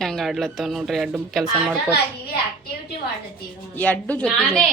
ಹೆಂಗೆ ಆಡ್ಲತ್ತವ ನೋಡ್ರಿ ಎಡ್ಡು ಕೆಲಸ ಮಾಡ್ಕೋ ಎಡ್ಡು ಜೊತೆ ಜೊತೆ.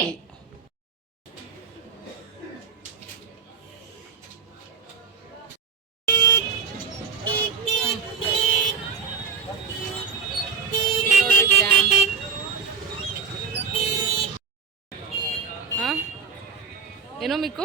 ಏನೋ ಮಿಕ್ಕು?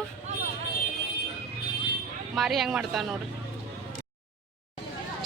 ಮಾರಿ ಹೆಂಗ್ ಮಾಡ್ತಾವ ನೋಡ್ರಿ.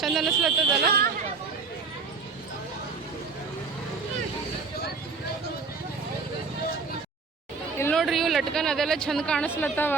ಚಂದ ಅನಿಸ್ಲತ್ತದಲ್ಲ ಇಲ್ಲಿ ನೋಡ್ರಿ ಇವು ಲಟ್ಕನ್ ಅದೆಲ್ಲ ಚಂದ ಕಾಣಿಸ್ಲತ್ತಾವ.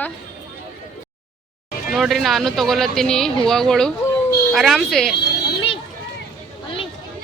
ನೋಡ್ರಿ ನಾನು ತಗೊಲತ್ತೀನಿ ಹೂವಗಳು. ಆರಾಮ್ಸೆ?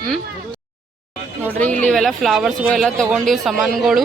ಹ್ಮ್? ನೋಡ್ರಿ ಇಲ್ಲಿ ಇವೆಲ್ಲ ಫ್ಲವರ್ಸ್ಗಳೆಲ್ಲ ತಗೊಂಡಿವ್ ಸಾಮಾನುಗಳು.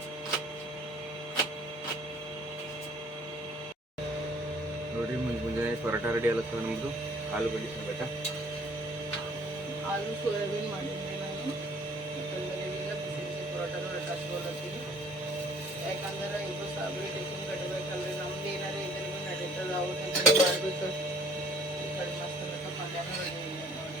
ಏನಾರ ಮಾಡ್ಬೇಕು ಈ ಕಡೆ ಮಸ್ತ್ ಮಸ್ತ್ ಮಧ್ಯಾಹ್ನ ರೆಡಿ ಇದೆ ನೋಡಿ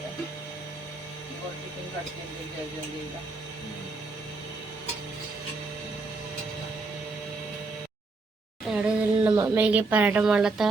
ಅವ್ರು ಟಿಫಿನ್ ಕಟ್ತೀನಿ ಜಲ್ದಿ ಜಲ್ದಿ ಈಗ ನೋಡಿದ್ರೆ ನಮ್ಮ ಮಮ್ಮಿಗೆ ಪರಾಟ ಮಾಡ್ಲತ್ತ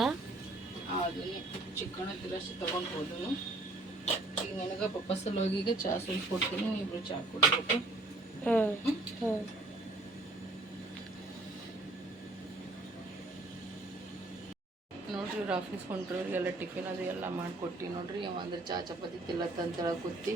ಅದನ್ನೇ ಚಿಕನ್ ಹತ್ತಿರಷ್ಟು ತೊಗೊಂಡು ಹೋದನು ಈಗ ನನಗೆ ಪಪ್ಪ ಸಲುವಾಗಿ ಈಗ ಚಹಾ ಸ್ವಲ್ಪ ಕೊಡ್ತೀನಿ ಇಬ್ರು ಚಹಾ ಕುಡ್ಬೇಕು ಹ್ಮ್ ಹ್ಮ್ ನೋಡ್ರಿ ಇವ್ರು ಆಫೀಸ್ ಹೊಂಟ್ರವ್ರಿಗೆಲ್ಲ ಟಿಫಿನ್ ಅದು ಎಲ್ಲ ಮಾಡಿಕೊಟ್ಟು ನೋಡ್ರಿ ಅವ ಅಂದ್ರೆ ಚಾ ಚಪಾತಿ ತಿಲ್ಲತ್ತಂತೇಳ ಕೂತಿ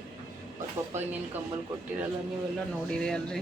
ಅವ್ರ ಪಪ್ಪ ಇನ್ನೇನು ಕಂಬಲ್ ಕೊಟ್ಟಿರಲ್ಲ ನೀವೆಲ್ಲ ನೋಡಿರಿ ಅಲ್ರಿ.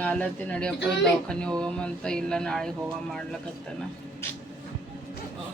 ನಾಲತ್ತಿ ನಡಿಯಪ್ಪ ದವಾಖಾನೆ ಹೋಗಮಂತ ಇಲ್ಲ ನಾಳೆ ಹೋಗ ಮಾಡ್ಲಕತ್ತನ.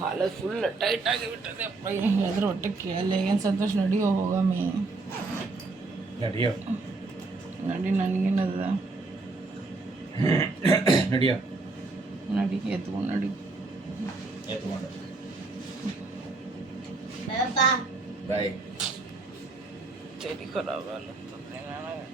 ಹಾಲ ಫುಲ್ ಟೈಟ್ ಆಗಿಬಿಟ್ಟದೆ ಅಪ್ಪ ಏನು ಹೇಳಿದ್ರೆ ಹೊಟ್ಟೆ ಕೇಳಲ್ಲ ಏನು ಸಂತೋಷ ನಡಿಯೋ ಹೋಗಮ್ಮಿ. ನಡಿಯೋ. ನಡಿ ನನಗೇನದ? ನಡಿಯೋ. ನಡಿ ಎತ್ಕೊಂಡು ನಡಿ. ಬಾಯ್ ಚಳಿ ಖರಾಬ್ ಆಗ್ಲತ್ತದೆ ನನಗೆ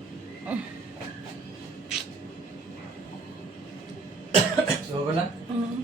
ಹೋಗಲ್ಲ ಹ್ಮ್?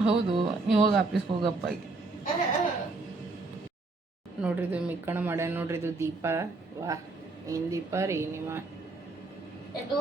ಹೌದು. ನೀವು ಹೋಗಿ ಆಫೀಸ್ಗೆ ಹೋಗಪ್ಪ. ಈಗ ನೋಡ್ರಿ ಇದು ಮಿಕ್ಕಣ ಮಾಡ್ಯಾನ ನೋಡ್ರಿ ಇದು ದೀಪ. ವಾ ಏನ್ ದೀಪ ರೀ ನಿಮ್ಮ? ಇದು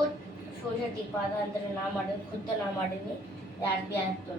ಸೂರ್ಯ ದೀಪ ಅದ ಅಂದ್ರೆ ನಾ ಮಾಡಿದ್ ಖುದ್ದ ನಾ ಮಾಡೀನಿ ಯಾರು ಬಿ ಆಯ್ತು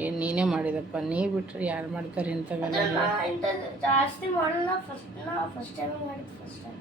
ಏನ್ ನೀನೇ ಮಾಡಿದಪ್ಪ ನೀ ಬಿಟ್ರೆ ಯಾರು ಮಾಡ್ತಾರೆ ಇಂಥವೆಲ್ಲ ನಾ ಇಂಥದ್ದು ಜಾಸ್ತಿ ಮಾಡಲ್ಲ ಫಸ್ಟ್ ನಾ ಫಸ್ಟ್ ಟೈಮ್ ಮಾಡಿದ್ದು ಫಸ್ಟ್ ಟೈಮ್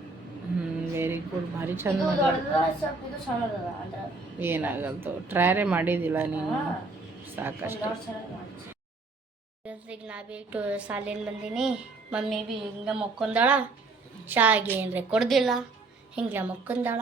ವೆರಿ ಗುಡ್ ಭಾರಿ ಚಂದ ಇದು ದೊಡ್ಡದ ಸ್ವಲ್ಪ ಇದು ಸಣ್ಣದದ ಅಂದ್ರೆ ಏನಾಗಲ್ತು ಟ್ರೈರೇ ಮಾಡಿದಿಲ್ಲ ನೀನು. ಸಾಕಷ್ಟು. ಒಂದೊಂದು ಸಲ ಮಾಡ್ತೀನಿ ಈಗ ನಾ ಬಿ ಇಟ್ಟು ಸಾಲಿನ ಬಂದೀನಿ ಮಮ್ಮಿ ಬಿ ಹಿಂಗೆ ಮಕ್ಕೊಂದಾಳ ಶಾಗೆ ಏನ್ರಿ ಕೊಡ್ದಿಲ್ಲ. ಹಿಂಗೆ ಮಕ್ಕಂದಾಳ?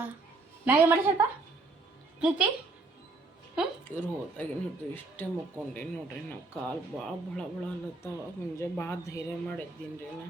ಮ್ಯಾಗೆ ಮಾಡಿ ಸ್ವಲ್ಪ. ನಿಂತಿ ಹ್ಞೂ ಇವ್ರು ಹೋದಾಗ ನೋಡ್ರಿ ಇಷ್ಟೇ ಮಕ್ಕೊಂಡೆ ನೋಡ್ರಿ ನಾವು ಕಾಲು ಭಾಳ ಬಳ ಬಳ ಅಲ್ಲತ್ತಾವ ಮುಂಜೆ ಭಾಳ ಧೈರ್ಯ ಮಾಡಿದ್ದೀನಿ ರೀ ನಾ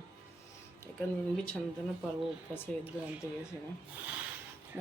ಯಾಕಂದ್ರೆ ನಿಮ್ಗೆ ಭೀ ಚಂದನ ಪರ್ವ ಉಪವಾಸ ಇದ್ದು ಅಂತ ಹೇಳಿ ನಾ.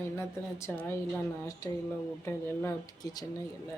ಇನ್ನತ್ತಿನ ಚಾ ಚಹಾ ಇಲ್ಲ ನಾಷ್ಟ ಇಲ್ಲ ಊಟ ಇಲ್ಲ ಎಲ್ಲ ಕಿಚನ್ನಾಗ ಎಲ್ಲ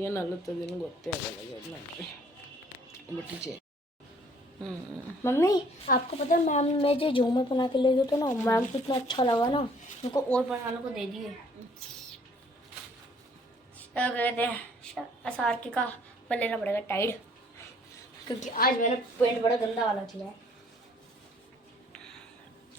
ಏನು ಅಲ್ಲತ್ತದೇನು ಗೊತ್ತೇ ಆಗಲ್ಲ ನೋಡ್ರಿ. ಹ್ಞೂ मम्मी आपको पता है मैम मैं जो झूमर बना के ले गए थे ना मैम को इतना अच्छा लगा ना उनको और बनाने को दे दिए क्या कहते हैं श- असार के का पर लेना पड़ेगा टाइट क्योंकि आज मैंने पेंट बड़ा गंदा वाला किया है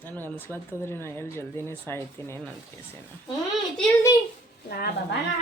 ನನಗೆ ಅನಿಸ್ಲತ್ತದ್ರಿ ನಾ ಎಲ್ಲಿ ಜಲ್ದಿನೇ ಸಾಯ್ತೀನಿ ನನ್ನ ಕೇಸೇನ हम्म इतनी जल्दी ना बाबा ना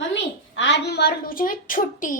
मम्मी आज मैं मारूं पूछेंगे छुट्टी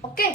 ओके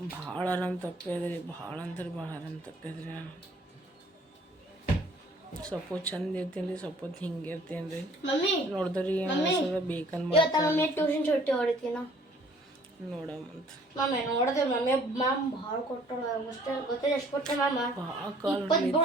ಭಾಳ ಆರಾಮ್ ತಪ್ಪೈದ್ರಿ ಭಾಳ ಅಂದ್ರೆ ಭಾಳ ಆರಾಮ ತಪ್ಪೈದ್ರಿ. ಸ್ವಲ್ಪ ಚಂದ ಇರ್ತೀನಿ ರೀ ಸ್ವಲ್ಪ ಹಿಂಗೆ ಇರ್ತೀನಿ ರೀ ನೋಡಿದ್ರಿ ಬೇಕನ್ ಟ್ಯೂಷನ್ ಚುಟ್ಟಿ ಹೊಡಿತೀನ? ನೋಡಮ್ಮ ಮಮ್ಮಿ ನೋಡದೆ ಮಮ್ಮಿ ಮ್ಯಾಮ್ ಭಾಳ ಕೊಟ್ಟಳು ಅಷ್ಟೇ ಗೊತ್ತಿದೆ ಎಷ್ಟು ಕೊಟ್ಟೆ ಮ್ಯಾಮ್? ಇಪ್ಪತ್ತು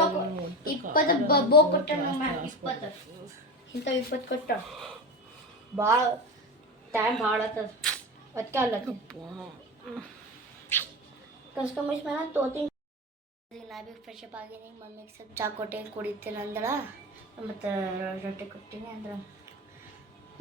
ಮ್ಯಾಮ್ ಇಪ್ಪತ್ತು. ಇಂಥ ಇಪ್ಪತ್ತು ಕೊಟ್ಟ ಭಾಳ ಟೈಮ್ ಭಾಳ ಆತದ. ಅದಕ್ಕೆ ಅಲ್ಲ ಕಸ್ಕೊಂಬಿಸ್ ಮೇಲೆ ತೋತೀನಿ. ನಾ ಭೀ ಫ್ರೆಶ್ ಅಪ್ ಆಗೀನಿ ಮಮ್ಮಿಗೆ ಸ್ವಲ್ಪ ಚಾ ಕೊಟ್ಟೆ ಕುಡಿತೀನಿ ಅಂದಳ ಮತ್ತು ರೊಟ್ಟಿ ಕೊಟ್ಟಿನಿ ಅಂದ್ರೆ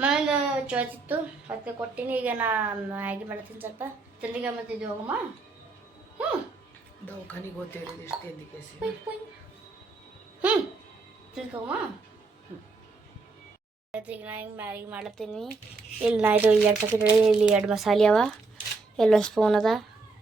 ಮನೆಯಿಂದ ಚಾಯ್ಸ್ ಇತ್ತು ಅದಕ್ಕೆ ಕೊಟ್ಟಿನಿ ಈಗ ನಾ ಮ್ಯಾಗಿ ಮಾಡ್ತೀನಿ ಸ್ವಲ್ಪ. ತಿಂದಿಗೆ ಮತ್ತೆ ಇದು ಹೋಗಮ್ಮ? ಹ್ಞೂ ದವಾಖಾನಿಗೆ ಹೋಗ್ತೇವ್ರಿ ಎಷ್ಟು ತಿಂದಿಗೆ ಕೇಸಿ ಹ್ಞೂ ತಿಳ್ಕೊಮ್ಮ ಈಗ ನಾ ಹಿಂಗೆ ಮ್ಯಾಗಿ ಮಾಡ್ಲತ್ತೀನಿ? ಇಲ್ಲಿ ನಾ ಇದು ಎರಡು ಪ್ಯಾಕೆಟ್ ಇಲ್ಲಿ ಎರಡು ಮಸಾಲೆ ಅವ. ಇಲ್ಲೊಂದು ಸ್ಪೂನ್ ಅದ.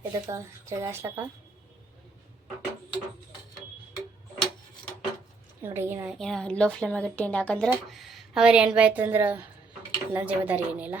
ಇದಕ್ಕೆ ತಿರ್ಗಾಸ್ಲಕ್ಕ ನೋಡಿ ಏನು ಏನು ಲೋ ಫ್ಲೇಮ್ ಇಟ್ಟೀನಿ ಯಾಕಂದ್ರೆ ಅವ್ರು ಏನು ಬಾಯ್ತಂದ್ರೆ ನನ್ನ ಜವಾಬ್ದಾರಿ ಏನಿಲ್ಲ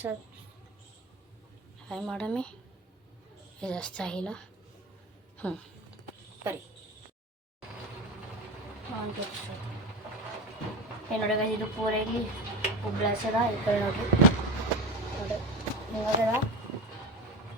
ಸರ್ ಹಾಯ್ ಮಾಡಮ್ಮಿ ಇದು ಅಷ್ಟಾಗಿಲ್ಲ ಹ್ಞೂ ಸರಿ. ಏನು ನೋಡಿ guys, ಇದು ಪೂರೈಲಿ ಉಬ್ಲಾಸದ ಈ ಕಡೆ ನೋಡ್ರಿ. ನೋಡಿ ಹಿಂಗದ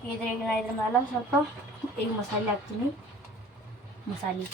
ಇದ್ರಾಗ ನಾ ಇದ್ರ ಮೇಲೆ ಸ್ವಲ್ಪ ಈಗ ಮಸಾಲೆ ಹಾಕ್ತೀನಿ ಮಸಾಲೆ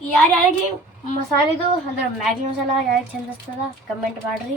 ಯಾರ್ಯಾರಿಗೆ ಮಸಾಲೆದು ಅಂದ್ರೆ ಮ್ಯಾಗಿ ಮಸಾಲ ಯಾರಿಗೆ ಚಂದ ಅಸ್ತದ ಕಮೆಂಟ್ ಮಾಡಿರಿ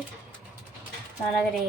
ನನಗೆ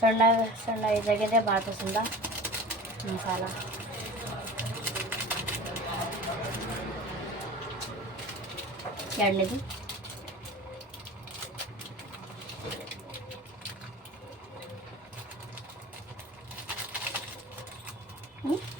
ಸಣ್ಣ ಸಣ್ಣ ಇದಾಗಿದೆ ಭಾಳ ಪಸಂದ ಮಸಾಲ ಎರಡನೇದು.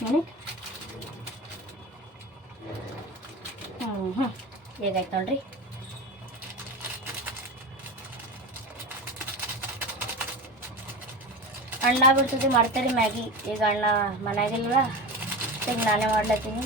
ನನಗೆ ಹ್ಞೂ ಹ್ಞೂ ಹೇಗಾಯ್ತು ನೋಡ್ರಿ. ಅಣ್ಣ ಬಿಡ್ತದೆ ಮಾಡ್ತಾರೆ ಮ್ಯಾಗಿ. ಈಗ ಅಣ್ಣ ಮನೆಯಾಗಿಲ್ವ? ಈಗ ನಾನೇ ಮಾಡ್ಲತ್ತೀನಿ.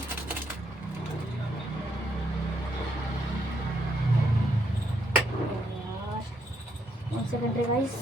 ಒಂದು ಸೆಕೆಂಡ್ ರೀ ವೈಸ್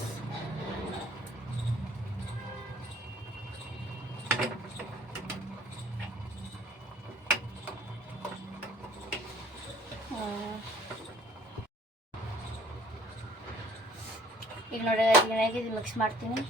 ಈಗ ನೋಡಿ ಈಗ ಇದು ಮಿಕ್ಸ್ ಮಾಡ್ತೀನಿ.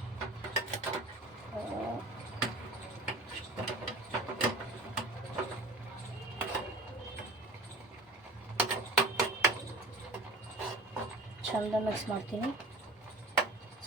ಚಂದ ಮಿಕ್ಸ್ ಮಾಡ್ತೀನಿ.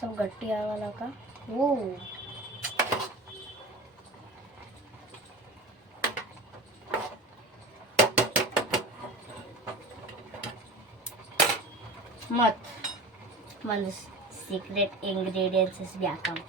ಸ್ವಲ್ಪ ಗಟ್ಟಿ ಆಗಲ್ಲಕ ಓ ಮತ್ತು ಒಂದು ಸೀಕ್ರೆಟ್ ಇಂಗ್ರೀಡಿಯೆಂಟ್ಸಸ್ ಭೀ ಹಾಕಮ್ಮ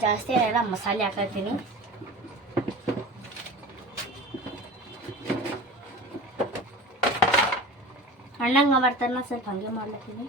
ಜಾಸ್ತಿ ಏನಿಲ್ಲ ಮಸಾಲೆ ಹಾಕತ್ತೀನಿ ಅಣ್ಣಂಗೆ ಮಾಡ್ತಾನ ಸ್ವಲ್ಪ ಹಂಗೆ ಮಾಡ್ಲತ್ತೀನಿ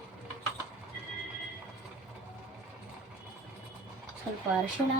ಸ್ವಲ್ಪ ಅರಿಶಿಣ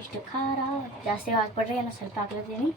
ಇಷ್ಟು ಖಾರ, ಜಾಸ್ತಿ ಹಾಕ್ಬಿಡ್ರಿ ಏನೋ ಸ್ವಲ್ಪ ಹಾಕ್ಲತ್ತೀನಿ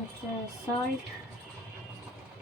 ಮತ್ತು ಸಾಲ್ಟ್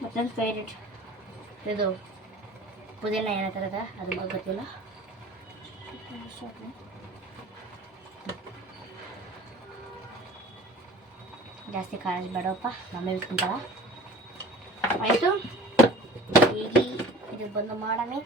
ಮತ್ತು ನನ್ನ ಫೇವ್ರೆಟ್ ಇದು ಪುದೀನ ಏನಾಗ್ತಾರದ ಅದು ಗೊತ್ತಿಲ್ಲ. ಜಾಸ್ತಿ ಖಾರ ಬೇಡಪ್ಪ ಮಮ್ಮಿ ಬಿಟ್ಕೊಂತಾರ ಆಯಿತು? ಈಗ ಇದು ಬಂದು ಮಾಡಮಿ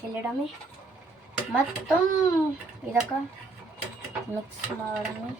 ಕೆಲ್ಲಿಡಮಿ ಮತ್ತು ಇದಕ್ಕೆ ಮಿಕ್ಸ್ ಮಾಡಮಿ.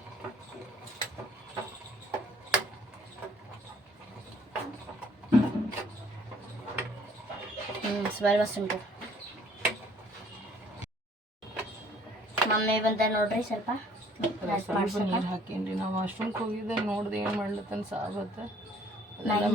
ಸ್ಮೆಲ್ ಮಸ್ತ್ ಉಂಟು. ಮಮ್ಮಿ ಬಂದ ನೋಡ್ರಿ ಸ್ವಲ್ಪ. ಸ್ವಲ್ಪ ನೀರು ಹಾಕೇನ್ರಿ. ನಾವು ಅಷ್ಟೊಂದು ಹೋಗಿದ್ದೆ ನೋಡ್ದೆ ಏನು ಮಾಡ್ಲತ್ತನ ಸಾಬತ್ತ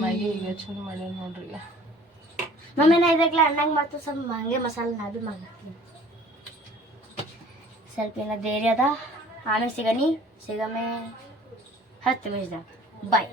ಮ್ಯಾಗಿ ಈಗ ಚಂದ ಮಾಡ್ಯಾನ ನೋಡ್ರಿ ಮಮ್ಮಿ ನಾ ಇದಕ್ಲ ಅಣ್ಣಂಗೆ ಮತ್ತು ಸ್ವಲ್ಪ ಹಂಗೆ ಮಸಾಲೆ ನಾ ಭೀ ಮಾಡ್ತೀನಿ. ಸ್ವಲ್ಪ ಏನ ಧೈರ್ಯ ಅದ. ಆಮೇಲೆ ಸಿಗನಿ ಸಿಗಮೆ ಹತ್ತು ನಿಮಿಷದಾಗ. ಬಾಯ್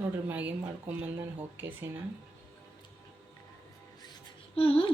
ನೋಡ್ರಿ ಮ್ಯಾಗಿ ಮಾಡ್ಕೊಂಬಂದು ನಾನು ಹೋಗ್ಕೇಸಿನ ಹ್ಞೂ ಹ್ಞೂ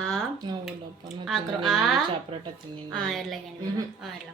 ಆ. ಹಾಕ್ರು ಆ. ಚಾಪ್ರಾಟ ತಿನ್ನಿ ಆ ಎಲ್ಲ ಆ ಹಾಂ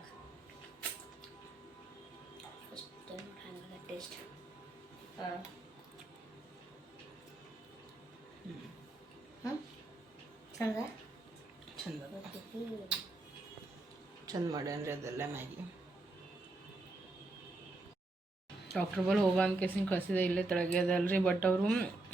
ಇರ್ಲಾಗ ಹಾಂ ಟೇಸ್ಟ್ ಚಂದ ಚಂದ ಚಂದ ಮಾಡ್ಯಾನ್ರಿ ಅದೆಲ್ಲ ಮ್ಯಾಗಿ ಡಾಕ್ಟರ್ ಬಲ್ ಹೋಗ ಅಂತ ಕೇಸಿನ ಕಳಿಸಿದೆ ಇಲ್ಲೇ ತೆಳಗೆ ಅದಲ್ರಿ ಬಟ್ ಅವರು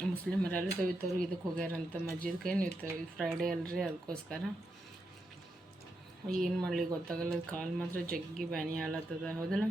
ಮುಸ್ಲಿಮರೆಲ್ಲ ತವಿತವ್ರು ಇದಕ್ಕೆ ಹೋಗ್ಯಾರಂತ ಮಜ್ಜಿದ ಕೈ ನೀವು ಫ್ರೈಡೇ ಅಲ್ರಿ ಅದಕ್ಕೋಸ್ಕರ. ಏನು ಮಾಡಲಿ ಗೊತ್ತಾಗಲ್ಲ ಕಾಲು ಮಾತ್ರ ಜಗ್ಗಿ ಬ್ಯಾನಿ ಆಲತ್ತದ ಹೌದಲ್ಲ?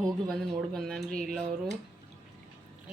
ಹೋಗಿ ಬಂದು ನೋಡಿ ಬಂದನ್ರಿ, ಇಲ್ಲ ಅವರು.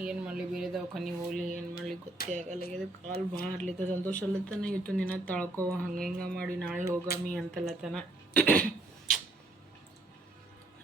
ಏನು ಮಾಡಲಿ ಬೇರೆ ದವಾಖಾನಿಗೆ ಹೋಗ್ಲಿ, ಏನು ಮಾಡಲಿ ಗೊತ್ತೇ ಆಗಲ್ಲ. ಇದು ಕಾಲು ಭಾಳ ಹರ್ಲಿತ್ತ ಸಂತೋಷ ಅಲ್ಲತ್ತನ ಇವತ್ತು ದಿನ ತಳ್ಕೋ, ಹಂಗೆ ಹಿಂಗೆ ಮಾಡಿ ನಾಳೆ ಹೋಗಾಮಿ ಅಂತಲ್ಲತನ.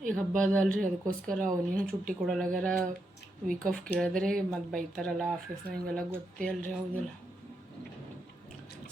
ಈಗ ಹಬ್ಬ ಅದಲ್ರಿ, ಅದಕ್ಕೋಸ್ಕರ ಅವನೇನು ಚುಟ್ಟಿ ಕೊಡಲಾಗ್ಯಾರ. ವೀಕ್ ಆಫ್ ಕೇಳಿದ್ರೆ ಮತ್ತು ಬೈತಾರಲ್ಲ ಆಫೀಸ್ನಾಗ ಹಿಂಗೆಲ್ಲ ಗೊತ್ತೇ ಅಲ್ರಿ ಹೌದಿಲ್ಲ.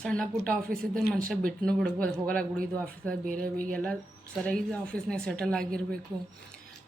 ಸಣ್ಣ ಪುಟ್ಟ ಆಫೀಸ್ ಇದ್ದರೆ ಮನುಷ್ಯ ಬಿಟ್ಟನು ಬಿಡ್ಬೋದು. ಹೋಗಲ್ಲ ಗುಡಿದು ಆಫೀಸಲ್ಲಿ ಬೇರೆ ಬೀಗೆಲ್ಲ ಸರಿಯಾಗಿ ಆಫೀಸ್ನಾಗ ಸೆಟಲ್ ಆಗಿರಬೇಕು.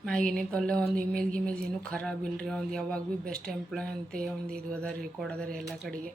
ಮ್ಯಾಗ ಏನೇ ತೊಲ್ಲೆ ಒಂದು ಇಮೇಜ್ ಗಿಮೇಜ್ ಏನೂ ಖರಾಬ್ ಇಲ್ಲ ರೀ ಒಂದು ಯಾವಾಗ ಭೀ ಬೆಸ್ಟ್ ಎಂಪ್ಲಾಯ್ ಅಂತ, ಒಂದು ಇದು ಅದ ರೀ ಅದ ರೀ ಎಲ್ಲ ಕಡೆಗೆ.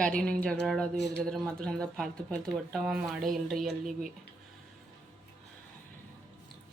ಯಾರಿಗೂ ಹಿಂಗೆ ಜಗಳ ಆಡೋದು ಇದ್ರದ್ರ ಮಾತ್ರ ಅಂದ ಫಾಲ್ತು ಫಾಲ್ತು ಒಟ್ಟವ ಮಾಡೇ ಇಲ್ರಿ ಎಲ್ಲಿ ಭೀ.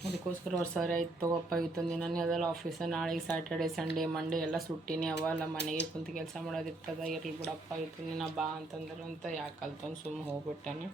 ಅದಕ್ಕೋಸ್ಕರ ಅವ್ರು ಸರಿ ಆಯ್ತು ತಗೋಪ್ಪ ಇತ್ತೊಂದು ದಿನನೇ ಅದಲ್ಲ ಆಫೀಸ ನಾಳೆಗೆ ಸ್ಯಾಟರ್ಡೆ ಸಂಡೇ ಮಂಡೇ ಎಲ್ಲ ಸುಟ್ಟಿನಿ ಅವಲ್ಲ ಮನೆಗೆ ಕುಂತು ಕೆಲಸ ಮಾಡೋದಿರ್ತದ ಇರಲಿ ಬಿಡಪ್ಪ ಇತ್ತು ದಿನ ಬಾ ಅಂತಂದ್ರೆ ಅಂತ ಯಾಕೆ ಕಲ್ತಂದು ಸುಮ್ಮನೆ ಹೋಗ್ಬಿಟ್ಟಾನೆ.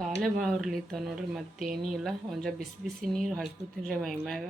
ಕಾಲೇ ಭಾಳ ಉರ್ಲಿತ್ತ ನೋಡ್ರಿ, ಮತ್ತೇನೂ ಇಲ್ಲ. ಒಂಜ ಬಿಸಿ ಬಿಸಿ ನೀರು ಹಾಕ್ಕೊತೀನಿ ರೀ ಮೈ ಮ್ಯಾಗ.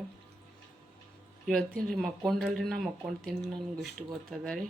ಇವತ್ತಿನ ರೀ, ಮಕ್ಕೊಂಡ್ರಲ್ರಿ ನಾ, ಮಕ್ಕೊಂಡ್ತೀನಿ ನನಗೆ ಇಷ್ಟು ಗೊತ್ತದ ರೀ.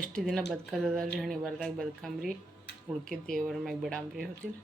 ಎಷ್ಟು ದಿನ ಬದುಕದಲ್ರಿ ಹಣಿ ಬರ್ದಾಗ ಬದುಕಂಬ್ರಿ ಹುಡುಕಿದ ದೇವರ ಮ್ಯಾಗ ಬಿಡಂಬ್ರಿ ಹೋತಿಲ್ಲ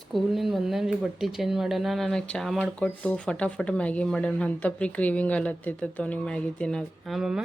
ಸ್ಕೂಲ್ನಿಂದ ಬಂದನ್ರಿ ಬಟ್ಟೆ ಚೇಂಜ್ ಮಾಡೋಣ ನನಗೆ ಚಾ ಮಾಡಿಕೊಟ್ಟು, ಫಟಾಫಟ್ ಮ್ಯಾಗಿ ಮಾಡ್ಯಾನ. ಅಂತ ಪ್ರೀ ಕ್ರೀವಿಂಗ್ ಅಲ್ಲತ್ತೈತೆ ತೋನಿಗೆ ಮ್ಯಾಗಿ ತಿನ್ನೋದು. ಆಮಮ್ಮ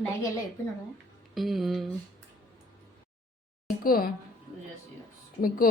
ಮ್ಯಾಗಿ ಎಲ್ಲ ಇಪ್ಪಿ ನೋಡ ಮಿಕ್ಕು? ಮಿಕ್ಕು?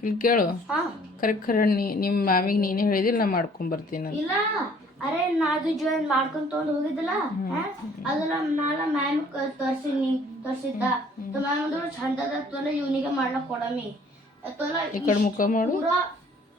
ಇಲ್ಲಿ ಕೇಳು. ಹಾ. ಕರೆಕ್ಟ್ ಕರೆ ನೀ ನಿಮ್ಮ ಮಾಮಿಗೆ ನೀನೇ ಹೇಳಿದಿಲ್ಲ ನಾ ಮಾಡ್ಕೊಂಡ್ ಬರ್ತೀನಿ ಇಲ್ಲ. ಅರೆ ನಾದು ಜಾಯಿನ್ ಮಾಡ್ಕೊಂಡ್ ತಗೊಂಡ್ ಹೋಗಿದ್ದಿಲ್ಲ ಅದಲ್ಲ ನಾಳ ಮ್ಯಾಮ್ ತೋರ್ಸಿನಿ ತೋರ್ಸಿದ್ದ. ಮ್ಯಾಮ್ ಅಂದ್ರು ಚಂದ ಅದ ತೊಲ ಇವನಿಗೆ ಮಾಡ್ಲಕ್ ಕೊಡಮಿ. ತೊಲ ಈ ಕಡೆ ಮುಖ ಮಾಡು. ಪೂರಾ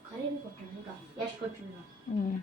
ಖರೀ ಕೊಟ್ಟ ಈಗ? ಎಷ್ಟು ಹ್ಞೂ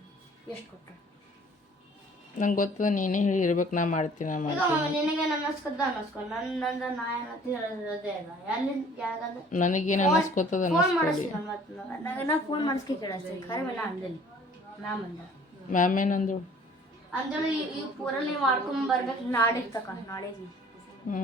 ಎಷ್ಟು ಕೊಟ್ಟ ನಂಗೆ ಗೊತ್ತದ ನೀನೇ ಹೇಳಿರ್ಬೇಕು ನಾ ಮಾಡ್ತೀನಿ ನಾ ಈಗ ಮಾಡ್ತೀನಿ. ನಿನಗೆ ಅನ್ನಿಸ್ಕದ ಅನ್ನಿಸ್ಕೊ ನನ್ನ ನಂದ ನಾ ಏನಂತ ಹೇಳೋದೇ ಇಲ್ಲ ಎಲ್ಲಿ ಯಾಕಂದ್ರೆ ನನಗೇನು ಅನ್ನಿಸ್ಕೊತದ ಫೋನ್ ಮಾಡಿಸ್ತೀನಿ ಮತ್ತೆ ನನಗೆ ನಾ ಫೋನ್ ಮಾಡಿಸ್ಕೆ ಕೇಳಿಸ್ತೀನಿ ಖರೆ ಮೇಲೆ ಅಂದಿಲ್ಲ ಮ್ಯಾಮ್ ಅಂದ. ಮ್ಯಾಮ್ ಏನಂದ್ರು? ಅಂದೇಳು ಈ ಪೂರಲ್ಲಿ ಮಾಡ್ಕೊಂಡ್ ಬರ್ಬೇಕು. ನಾಳೆಗೆ ತಕ ನಾಳೆಗೆ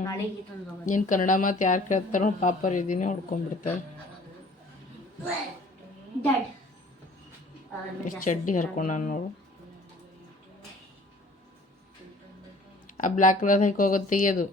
ನಾಳೆಗೆ ತಂದು ನೀನು ಕನ್ನಡ ಮಾತು ಯಾರು ಕೇಳ್ತಾರೋ ಪಾಪರ್ ಇದೀನಿ ಹೊಡ್ಕೊಂಡ್ಬಿಡ್ತಾರೆ ಡ್ಯಾಡ್ ಚಡ್ಡಿ ಹರ್ಕೊಂಡ ನೋಡು. ಆ ಬ್ಲ್ಯಾಕ್ ಕಲರ್ ಹೈಕ್ ಹೋಗುತ್ತೆ ತೆಗಿಯೋದು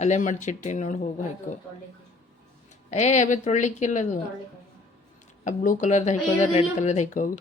ಅಲ್ಲೇ ಮಡ್ಚಿಟ್ಟಿ ನೋಡಿ ಹೋಗು ಹೈಕೋ. ಏ ಅಬೇ ತೊಳ್ಲಿಕ್ಕಿಲ್ಲ ಅದು. ಆ ಬ್ಲೂ ಕಲರ್ದು ಹೈಕೋದ ರೆಡ್ ಕಲರ್ದು ಹೈಕೋಗು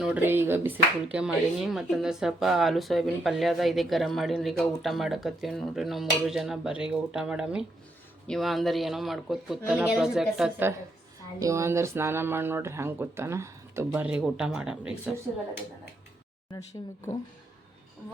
ನೋಡ್ರಿ ಈಗ ಬಿಸಿ ಫುಲ್ಕೆ ಮಾಡೀನಿ. ಮತ್ತೊಂದು ಸ್ವಲ್ಪ ಆಲೂ ಸೋಯಾಬೀನ್ ಪಲ್ಯ ಅದ ಇದೇ ಗರಂ ಮಾಡೀನಿ. ಈಗ ಊಟ ಮಾಡಕತ್ತೀವಿ ನೋಡ್ರಿ ನಾವು ಮೂರು ಜನ ಬರ್ರಿ ಈಗ ಊಟ ಮಾಡಮಿ. ಇವ ಅಂದ್ರೆ ಏನೋ ಮಾಡ್ಕೋತ ಕೂತಾನ ಪ್ರಾಜೆಕ್ಟ್ ಅತ್ತ. ಇವ ಅಂದ್ರೆ ಸ್ನಾನ ಮಾಡಿ ನೋಡ್ರಿ ಹಂಗೆ ಕೂತಾನ. ತು ಬರ್ರಿ ಊಟ ಮಾಡಮ್ರಿ ಈಗ ಸ್ವಲ್ಪ ನಡ್ಸಿ ಮಿಕ್ಕು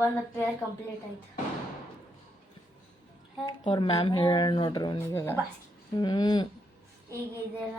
ಒಂದು ಪೇರ್ ಕಂಪ್ಲೀಟ್ ಆಯ್ತು ಅವ್ರ ಮ್ಯಾಮ್ ಹೇಳ ನೋಡ್ರಿ ಅವನಿಗೆ ಹ್ಞೂ ಈಗ ಇದೆಲ್ಲ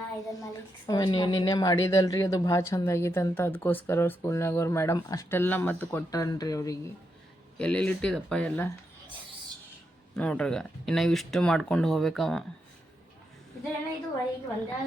ಅವ ನೀವು ನಿನ್ನೆ ಮಾಡಿದಲ್ರಿ ಅದು ಭಾಳ ಚಂದ ಆಗೈತಂತ ಅದಕ್ಕೋಸ್ಕರ ಅವ್ರ ಸ್ಕೂಲ್ನಾಗ ಅವ್ರ ಮೇಡಮ್ ಅಷ್ಟೆಲ್ಲ ಮತ್ತು ಕೊಟ್ಟಾನ್ರಿ ಅವ್ರಿಗೆ. ಎಲ್ಲೆಲ್ಲಿ ಇಟ್ಟಿದಪ್ಪ ಎಲ್ಲ? ನೋಡ್ರಿಗ ಇನ್ನು ಇಷ್ಟು ಮಾಡ್ಕೊಂಡು ಹೋಗ್ಬೇಕವ ಇದ್ರೇನ ಇದು? ಈಗ ಒಂದೇ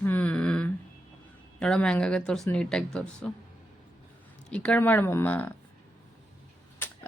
ಹ್ಞೂ ನೋಡಮ್ಮ ಹೆಂಗಾಗತ್ತೆ ತೋರಿಸು ನೀಟಾಗಿ ತೋರಿಸು. ಈ ಕಡೆ ಮಾಡಮ್ಮ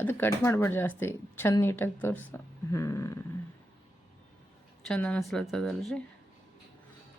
ಅದು ಕಟ್ ಮಾಡಬೇಡ ಜಾಸ್ತಿ. ಚಂದ ನೀಟಾಗಿ ತೋರಿಸು. ಹ್ಞೂ ಚಂದ ಅನ್ನಿಸ್ಲತ್ತದಲ್ರಿ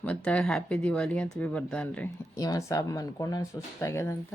ಮತ್ತು ಹ್ಯಾಪಿ ದಿವಾಲಿ ಅಂತ ಭೀ ಬರ್ತಾನ್ರಿ. ಇವ ಸಾಬ್ ಮನ್ಕೊಂಡ ಸುಸ್ತಾಗ್ಯದಂತ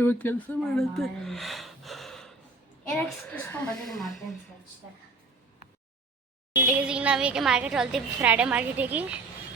ಇವ ಕೆಲಸ ಮಾಡುತ್ತೆ. ಈಗ ನಾವೀಗ ಮಾರ್ಕೆಟ್ ಹೊಲ್ತೀವಿ. ಫ್ರೈಡೆ ಮಾರ್ಕೆಟಿಗೆ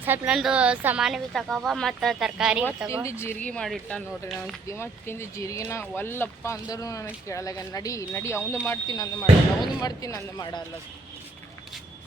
ಸ್ವಲ್ಪ ನಂದು ಸಾಮಾನು ತಗೋವ ಮತ್ತು ತರಕಾರಿ ತಿಂದು ಜೀರಿಗೆ ಮಾಡಿಟ್ಟ ನೋಡ್ರಿ ನಾನು ದಿಮಾಕ್ ತಿಂದು ಜೀರಿಗೆನ ಒಲ್ಲಪ್ಪ ಅಂದರೂ ನನಗೆ ಕೇಳಲಾಗ ನಡಿ ನಡಿ ಅವನು ಮಾಡ್ತೀನಿ, ನಂದು ಮಾಡಲ್ಲ, ಅವನು ಮಾಡ್ತೀನಿ, ನಂದು ಮಾಡಲ್ಲ.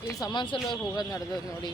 ಇಲ್ಲಿ ಸಮಾನ್ ಸಲುವಾಗಿ ಹೋಗೋದು ನಡೆದದ ನೋಡಿ.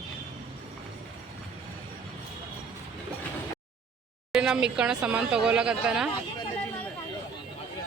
ನಮ್ಮ ಇಕ್ಕಣ ಸಮಾನ್ ತಗೋಲಕತ್ತಾನ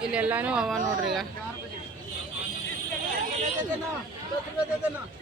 ಇಲ್ಲೆಲ್ಲಾನು ಅವ ನೋಡ್ರಿ ಈಗ.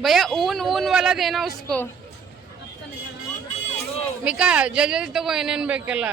ಭಯ, ಊನ್ ಊನ್ ಒಲದೇನೋ ಉಸ್ಕೋ. ಮಿಕಾ ಜಲ್ದಿ ತಗೋ ಏನೇನು ಬೇಕೆಲ್ಲ?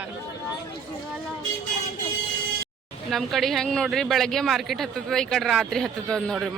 ನಮ್ಮ ಕಡೆ ಹೆಂಗೆ ನೋಡ್ರಿ ಬೆಳಗ್ಗೆ ಮಾರ್ಕೆಟ್ ಹತ್ತದ ಈ ಕಡೆ ರಾತ್ರಿ ಹತ್ತದ ನೋಡ್ರಿ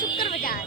ಶುಕ್ರ ಬಜಾರ್.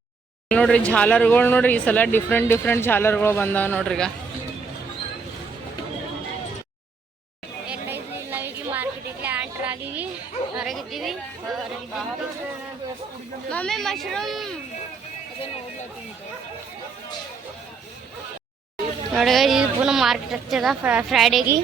ನೋಡ್ರಿ ಜಾಲರ್ಗಳು ನೋಡ್ರಿ ಈ ಸಲ ಡಿಫ್ರೆಂಟ್ ಡಿಫ್ರೆಂಟ್ ಜಾಲರ್ಗಳು ಬಂದಾವ ನೋಡ್ರಿ ಈಗ. ಮಮ್ಮಿ ಮಶ್ರೂಮ್ ನೋಡಿ ಇದು ಪುನಃ ಮಾರ್ಕೆಟ್ ಹಚ್ಚದ ಫ್ರೈಡೇಗೆ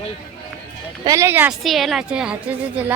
ಬೆಲೆ ಜಾಸ್ತಿ ಏನು ಹಚ್ಚ ಹಚ್ಚದಿದ್ದಿಲ್ಲ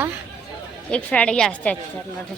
ಈಗ ಫ್ರೈಡೆಗೆ ಜಾಸ್ತಿ ಹಚ್ತಾರೆ ನೋಡ್ರಿ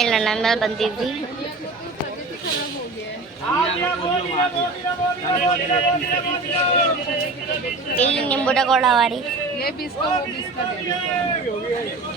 ಇಲ್ಲ ನಮ್ಮ ಮೇಲೆ ಬಂದಿದ್ವಿ ಇಲ್ಲಿ ನಿಂಬುಡಗಳು ಅವ ರೀ.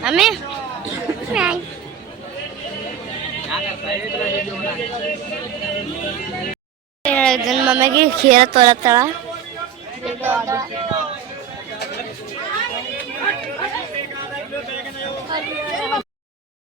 ಅಮ್ಮಿ ಜನ್ ಮಮ್ಮಿಗೆ ಖೀರ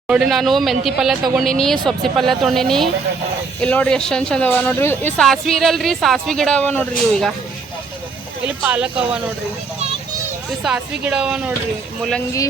ನೋಡಿ ನಾನು ಮೆಂತಿ ಪಲ್ಯ ತೊಗೊಂಡಿನಿ, ಸೊಪ್ಸಿ ಪಲ್ಯ ತೊಗೊಂಡಿನಿ. ಇಲ್ಲಿ ನೋಡ್ರಿ ಎಷ್ಟು ಚಂದ ಚಂದ ಅವ ನೋಡ್ರಿ. ಇವು ಸಾಸ್ವಿ ಇರಲ್ರಿ, ಸಾಸ್ವಿ ಗಿಡ ಅವ ನೋಡ್ರಿ ಇವು ಈಗ. ಇಲ್ಲಿ ಪಾಲಕ್ ಅವ ನೋಡ್ರಿ. ಇವು ಸಾಸ್ವಿ ಗಿಡ ಅವ ನೋಡ್ರಿ. ಮೂಲಂಗಿ.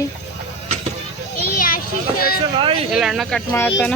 ಇಲ್ಲಿ ಅಣ್ಣ ಕಟ್ ಮಾಡತ್ತಾನ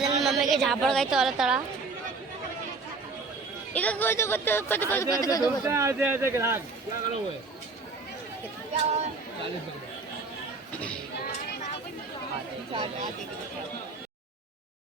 ಜನ್ ಮಮ್ಮಿಗೆ ಜಾಬಳ್ಗಾಯ್ ತೋಲತ್ತಾಳ ಈಗ ಕೂತು ಕೂತು ಕೂತು ಕೂತು ಕೂತು ಕೂತು ಕೂತು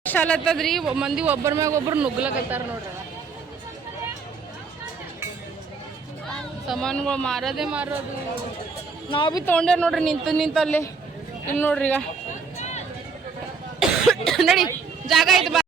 ಶಾಲತ್ತದ್ರಿ ಮಂದಿ ಒಬ್ಬರ ಮ್ಯಾಗ ಒಬ್ರು ನುಗ್ಲಕತ್ತಾರ ನೋಡ್ರಿ ಸಾಮಾನುಗಳು ಮಾರದೇ ಮಾರೋದು ನಾವು ಭೀ ತೊಗೊಂಡೇವ್ ನೋಡ್ರಿ ನಿಂತು ನಿಂತಲ್ಲಿ ಇಲ್ಲಿ ನೋಡ್ರಿ ಈಗ. ನಡಿ ಜಾಗ ಐತೆ ಬಾ.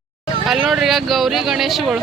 ಅಲ್ಲಿ ನೋಡ್ರಿ ಈಗ ಗೌರಿ ಗಣೇಶಗಳು.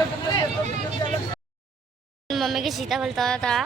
ಮಮ್ಮಿಗೆ ಸೀತಾಫಲ ತಗೋತಾಳ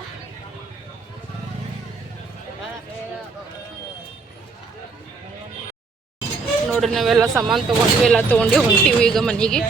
ನೋಡ್ರಿ ನಾವೆಲ್ಲ ಸಾಮಾನು ತಗೊಂಡ್ವಿ ಎಲ್ಲ ತೊಗೊಂಡು ಹೊಂಟಿವಿ ಈಗ ಮನೆಗೆ.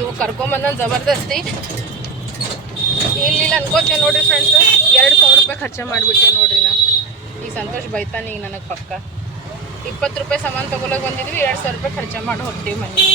ಇವು ಕರ್ಕೊಂಬಂದ ಜಬರ್ದಸ್ತಿ. ಇಲ್ಲಿ ಅನ್ಕೋತೇವೆ ನೋಡ್ರಿ ಫ್ರೆಂಡ್ಸ್ ಎರಡು ಸಾವಿರ ರೂಪಾಯಿ ಖರ್ಚು ಮಾಡಿಬಿಟ್ಟೆ ನೋಡ್ರಿ ನಾ. ಈಗ ಸಂತೋಷ್ ಬೈತಾನೆ ಈಗ ನನಗೆ ಪಕ್ಕ. ಇಪ್ಪತ್ತು ರೂಪಾಯಿ ಸಾಮಾನು ತೊಗೊಳಕ್ ಬಂದಿದ್ವಿ, ಎರಡು ಸಾವಿರ ರೂಪಾಯಿ ಖರ್ಚು ಮಾಡಿ ಹೊಂಟಿವಿ ಮನೆ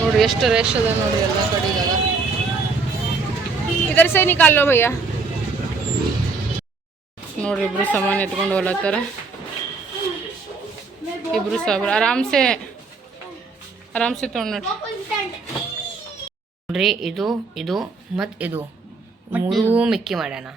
ನೋಡ್ರಿ ಎಷ್ಟು ರೇಷ್ ಅದ ನೋಡ್ರಿ ಎಲ್ಲ ಕಡೆಗಾಗ ಇದರ ಸೈ ನಿಕಾಲೋ ಭಯ್ಯ. ನೋಡ್ರಿ ಇಬ್ರು ಸಾಮಾನು ಎತ್ಕೊಂಡು ಹೋಲತ್ತಾರ. ಇಬ್ರು ಸಾಬ್ರು ಆರಾಮ್ಸೆ. ಆರಾಮ್ಸೆ ತೊಗೊಂಡು ನೋಡ್ರಿ. ನೋಡ್ರಿ ಇದು ಇದು ಮತ್ತು ಇದು. ಮೂರು ಮಿಕ್ಕಿ ಮಾಡ್ಯಾನ.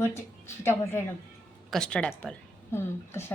ಬಟ್ ಕಸ್ಟರ್ಡ್ ಆ್ಯಪಲ್ ಹ್ಞೂ ಕಷ್ಟ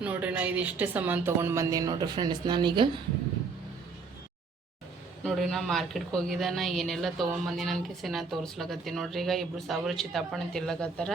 ನೋಡ್ರಿ ನಾ ಇದಿಷ್ಟು ಸಾಮಾನು ತೊಗೊಂಡು ಬಂದೀನಿ ನೋಡ್ರಿ ಫ್ರೆಂಡ್ಸ್ ನಾನೀಗ. ನೋಡ್ರಿ ನಾ ಮಾರ್ಕೆಟ್ಗೆ ಹೋಗಿದ್ದೆ, ನಾ ಏನೆಲ್ಲ ತೊಗೊಂಬಂದಿನಿ ನನ್ನ ನಾನು ತೋರಿಸ್ಲಕತ್ತೀನಿ ನೋಡ್ರಿ. ಈಗ ಇಬ್ರು ಸಾವಿರ ಚಿತ್ತಾಪಣೆ ತಿನ್ಲಕತ್ತಾರ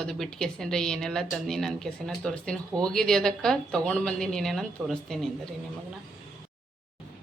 ಅದು ಬಿಟ್ಟು ಕೆಸಿಂದ ಏನೆಲ್ಲ ತಂದು ನನ್ನ ಕೆಸಿನ ತೋರಿಸ್ತೀನಿ. ಹೋಗಿದ್ದು ಅದಕ್ಕೆ, ತೊಗೊಂಡು ಬಂದಿನಿ ಏನೇನಂತ ತೋರಿಸ್ತೀನಿ ಅಂದ್ರಿ ನಿಮಗೆ ನಾ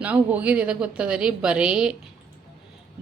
ನಾವು ಹೋಗಿದ್ದು ಎದಕ್ಕೆ ಗೊತ್ತದ ರೀ? ಬರೀ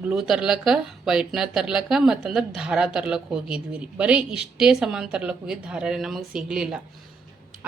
ಗ್ಲೂ ತರ್ಲಕ್ಕ ವೈಟ್ನರ್ ತರ್ಲಕ್ಕ ಮತ್ತಂದ್ರೆ ದಾರ ತರ್ಲಕ್ಕೆ ಹೋಗಿದ್ವಿ ರೀ. ಬರೀ ಇಷ್ಟೇ ಸಾಮಾನು ತರ್ಲಕ್ಕೆ ಹೋಗಿದ್ದು ದಾರ ನಮಗೆ ಸಿಗಲಿಲ್ಲ.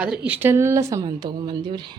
ಆದ್ರೆ ಇಷ್ಟೆಲ್ಲ ಸಾಮಾನು ತೊಗೊಂಬಂದೀವಿ ರೀ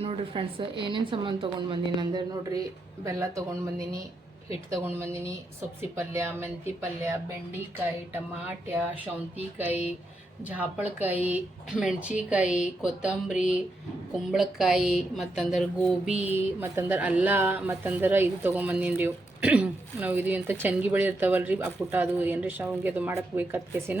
ನೋಡಿರಿ ಫ್ರೆಂಡ್ಸ್ ಏನೇನು ಸಾಮಾನು ತೊಗೊಂಡು ಬಂದೀನಿ ಅಂದರೆ ನೋಡಿರಿ, ಬೆಲ್ಲ ತೊಗೊಂಡು ಬಂದೀನಿ ಹಿಟ್ಟು ತೊಗೊಂಡು ಬಂದೀನಿ, ಸೊಪ್ಸಿ ಪಲ್ಯ, ಮೆಂತಿ ಪಲ್ಯ, ಬೆಂಡೆಕಾಯಿ, ಟಮಾಟ್ಯ, ಶೌಂತಿಕಾಯಿ, ಜಾಪಳಕಾಯಿ, ಮೆಣಸಿಕಾಯಿ, ಕೊತ್ತಂಬರಿ, ಕುಂಬಳಕಾಯಿ, ಮತ್ತಂದ್ರೆ ಗೋಬಿ, ಮತ್ತಂದ್ರೆ ಅಲ್ಲ, ಮತ್ತಂದ್ರೆ ಇದು ತೊಗೊಂಬಂದೀನಿ ರೀ. ನಾವು ಇದು ಎಂಥ ಚಂಗಿ ಬಳಿ ಇರ್ತಾವಲ್ಲ ರೀ, ಆ ಪುಟ ಅದು ಏನು ರೀ ಶಾವಿಗೆ ಅದು ಮಾಡಕ್ಕೆ ಬೇಕಾದ ಕೇಸಿನ.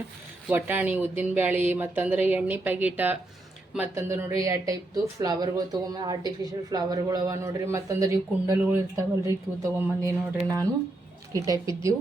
ವಟಾಣಿ, ಉದ್ದಿನ ಬ್ಯಾಳಿ, ಮತ್ತಂದ್ರೆ ಎಣ್ಣೆ ಪ್ಯಾಕೆಟ ಮತ್ತಂದ್ರೆ ನೋಡ್ರಿ ಎರಡು ಟೈಪ್ದು ಫ್ಲವರ್ಗಳು ತೊಗೊಂಬ ಆರ್ಟಿಫಿಷಿಯಲ್ ಫ್ಲವರ್ಗಳು ಅವ ನೋಡ್ರಿ. ಮತ್ತಂದ್ರೆ ಇವು ಕುಂಡಲ್ಗಳು ಇರ್ತಾವಲ್ರಿ ರೀ ಇವು ತೊಗೊಂಬಂದಿ ನೋಡ್ರಿ ನಾನು. ಈ ಟೈಪ್ ಇದ್ದೀವು.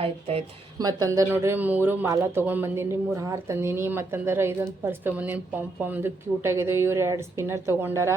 ಆಯ್ತಾಯ್ತು ಮತ್ತಂದ್ರೆ ನೋಡ್ರಿ ಮೂರು ಮಾಲ ತೊಗೊಂಡು ಬಂದೀನಿ ರೀ ಮೂರು ಹಾರ ತಂದೀನಿ. ಮತ್ತಂದ್ರೆ ಇದೊಂದು ಪರ್ಸ್ ತೊಗೊಂಬಂದೀನಿ ಪಂಪ್ ಪಾಮ್ದು ಕ್ಯೂಟ್ ಆಗಿದೆ ಇವ್ರು ಎರಡು ಸ್ಪಿನ್ನರ್ ತೊಗೊಂಡಾರ.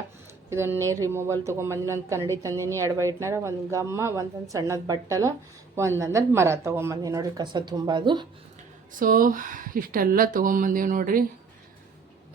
ಇದೊಂದು ನೇರ್ ರಿಮೂವಲ್ ತೊಗೊಂಬಂದಿನಿ ಒಂದು ಕನ್ನಡಿ ತಂದೀನಿ ಎರಡು ವೈಟ್ನರ ಒಂದು ಗಮ್ಮ ಒಂದೊಂದು ಸಣ್ಣದು ಬಟ್ಟಲ ಒಂದಂದ್ರೆ ಮರ ತೊಗೊಂಬಂದಿನಿ ನೋಡ್ರಿ ಕಸ ತುಂಬೋದು. ಸೊ ಇಷ್ಟೆಲ್ಲ ತೊಗೊಂಬಂದೀವಿ ನೋಡ್ರಿ.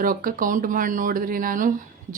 ರೊಕ್ಕ ಕೌಂಟ್ ಮಾಡಿ ನೋಡಿದ್ರಿ ನಾನು.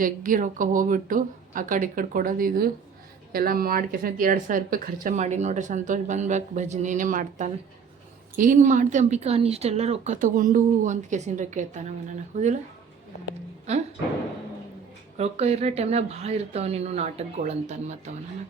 ಜಗ್ಗಿ ರೊಕ್ಕ ಹೋಗ್ಬಿಟ್ಟು ಆ ಕಡೆ ಈ ಕಡೆ ಕೊಡೋದು ಇದು. ಎಲ್ಲ ಮಾಡಿ ಎರಡು ಸಾವಿರ ರೂಪಾಯಿ ಖರ್ಚು ಮಾಡಿ ನೋಡ್ರಿ. ಸಂತೋಷ ಬಂದ್ಬೇಕು ಭಜನೆನೇ ಮಾಡ್ತಾನೆ. ಏನು ಮಾಡ್ತೆ ಅಂಬಿಕಾ ನೀ ಇಷ್ಟೆಲ್ಲ ರೊಕ್ಕ ತೊಗೊಂಡು ಅಂತ ಕೇಸಿನ ಕೇಳ್ತಾನೆ ನನಗೆ. ಹೌದಿಲ್ಲ? ಹಾಂ ರೊಕ್ಕ ಇರೋ ಟೈಮ್ನಾಗ ಭಾಳ ಇರ್ತಾವ ನೀನು ನಾಟಕಗಳು ಅಂತಾನೆ ಮತ್ತವ ನನಗೆ.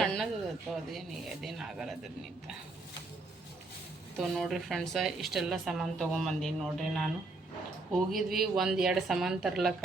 ಸಣ್ಣದು ಅದೇನು ಅದೇನು ಆಗಲ್ಲ ಅದ್ರನಿಂದ ಇತ್ತು ನೋಡಿರಿ ಫ್ರೆಂಡ್ಸ ಇಷ್ಟೆಲ್ಲ ಸಾಮಾನು ತೊಗೊಂಬಂದೀನಿ ನೋಡಿರಿ ನಾನು. ಹೋಗಿದ್ವಿ ಒಂದು ಎರಡು ಸಾಮಾನು ತರ್ಲಕ್ಕ.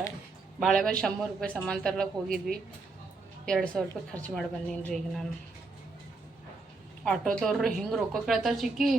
ಭಾಳ ಭಾಳ ಶಂಬರ್ ರೂಪಾಯಿ ಸಾಮಾನು ತರ್ಲಕ್ಕ ಹೋಗಿದ್ವಿ. ಎರಡು ಸಾವಿರ ರೂಪಾಯಿ ಖರ್ಚು ಮಾಡಿ ಬಂದೀನಿ ರೀ ಈಗ ನಾನು. ಆಟೋ ಹಿಂಗೆ ರೊಕ್ಕ ಕೇಳ್ತಾರೆ ಚಿಕ್ಕಿ.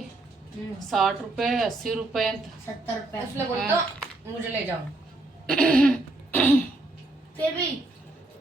ಸಾಟ್ ರೂಪಾಯಿ ಅಸ್ಸಿ ರೂಪಾಯಿ ಅಂತ.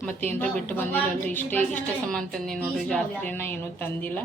ಮತ್ತೇನ್ರ ಬಿಟ್ಟು ಬಂದಿಲ್ಲ ರೀ ಇಷ್ಟೇ ಇಷ್ಟೇ ಸಾಮಾನು ತಂದೀನಿ ನೋಡ್ರಿ. ಜಾತ್ರೆನ ಏನೂ ತಂದಿಲ್ಲ.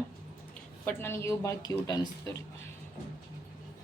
ಬಟ್ ನನಗೆ ಇವು ಭಾಳ ಕ್ಯೂಟ್ ಅನಿಸ್ತದೆ ರೀ.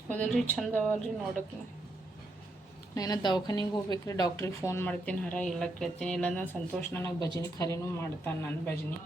ಹೌದಲ್ರಿ? ಚಂದ ಅವಲ್ರಿ ನೋಡಕ್ಕೆ ನಾನು ದವಾಖಾನಿಗೆ ಹೋಗ್ಬೇಕ್ರಿ ಡಾಕ್ಟ್ರಿಗೆ ಫೋನ್ ಮಾಡ್ತೀನಿ ಹರ ಇಲ್ಲ ಕೇಳ್ತೀನಿ ಇಲ್ಲಾಂದ್ರೆ ಸಂತೋಷ್ ನನಗೆ ಭಜನೆ ಖರೀನೂ ಮಾಡ್ತಾನೆ ನನ್ನ ಭಜನೆ.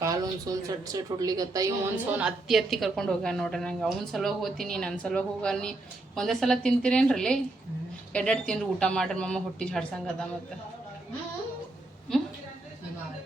ಕಾಲು ಒಂದು ಸೋಲ್ ಸಟ್ ಸಟ್ ಹುಡ್ಲಿಗತ್ತ ಇವ್ ಒಂದು ಸೋನ್ ಅತ್ತಿ ಅತ್ತಿ ಕರ್ಕೊಂಡು ಹೋಗ್ಯಾನ ನೋಡ್ರಿ ನಂಗೆ. ಅವ್ನ ಸಲ ಹೋಗ್ತೀನಿ ನನ್ನ ಸಲ ಹೋಗಲ್ಲ ನೀ ಒಂದೇ ಸಲ ತಿಂತೀರೇನ್ರಲ್ಲಿ? ಎರಡೆರಡು ತಿಂದು ಊಟ ಮಾಡ್ರಿ ಮಮ್ಮ ಹೊಟ್ಟಿ ಝಾಡ್ಸಂಗದ ಮತ್ತು. ಹ್ಞೂ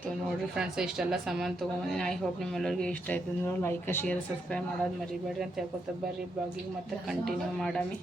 ಸೊ ನೋಡಿರಿ ಫ್ರೆಂಡ್ಸ್ ಇಷ್ಟೆಲ್ಲ ಸಾಮಾನು ತೊಗೊಂಡಿನಿ ಐ ಹೋಪ್ ನಿಮ್ಮೆಲ್ಲರಿಗೂ ಇಷ್ಟ ಆಯ್ತು. ಅಂದ್ರೆ ಲೈಕ್ ಶೇರ್ ಸಬ್ಸ್ಕ್ರೈಬ್ ಮಾಡೋದು ಮರಿಬೇಡ್ರಿ ಅಂತ ಹೇಳ್ಕೊತ ಬರ್ರಿ. ಬ್ಲಾಗಿಗೆ ಮತ್ತೆ ಕಂಟಿನ್ಯೂ ಮಾಡಾಮಿ.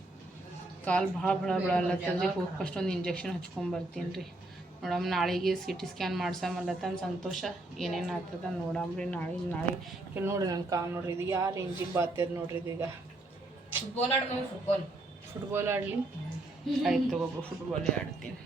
ಕಾಲ್ ಭಾಳ ಭಾಳ ಬಿಳಲತ್ತಂದ್ರಿ ಹೋಗಿ ಫಸ್ಟ್ ಒಂದು ಇಂಜೆಕ್ಷನ್ ಹಚ್ಕೊಂಬರ್ತೀನಿ ರೀ ನೋಡಮ್ಮ ನಾಳೆಗೆ ಸಿ ಟಿ ಸ್ಕ್ಯಾನ್ ಮಾಡ್ಸಮಲ್ಲತ್ತ ಸಂತೋಷ. ಏನೇನು ಆಗ್ತದ ನೋಡಮ್ರಿ ನಾಳೆ ನಾಳೆ. ಇಲ್ಲಿ ನೋಡಿರಿ ನನ್ನ ಕಾಲ್ ನೋಡ್ರಿ ಇದು ಯಾರು ಇಂಜಿಗೆ ಬಾತ್ಯದ ನೋಡ್ರಿ ಇದೀಗ? ಫುಟ್ಬಾಲ್ ಆಡೋಣ ಫುಟ್ಬಾಲ್ ಫುಟ್ಬಾಲ್ ಆಡಲಿ? ಆಯ್ತು ತಗೋಬೋ ಫುಟ್ಬಾಲೇ ಆಡ್ತೀನಿ.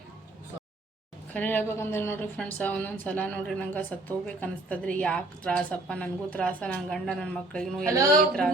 ಖರೆ ಹೇಳ್ಬೇಕಂದ್ರೆ ನೋಡಿರಿ ಫ್ರೆಂಡ್ಸ್ ಒಂದೊಂದು ಸಲ ನೋಡ್ರಿ ನಂಗೆ ಸತ್ತು ಹೋಗ್ಬೇಕು ಅನಿಸ್ತದ್ರಿ. ಯಾಕೆ ತ್ರಾಸಪ್ಪ? ನನಗೂ ತ್ರಾಸ ನನ್ನ ಗಂಡ ನನ್ನ ಮಕ್ಳಿಗೂ ತ್ರಾಸ?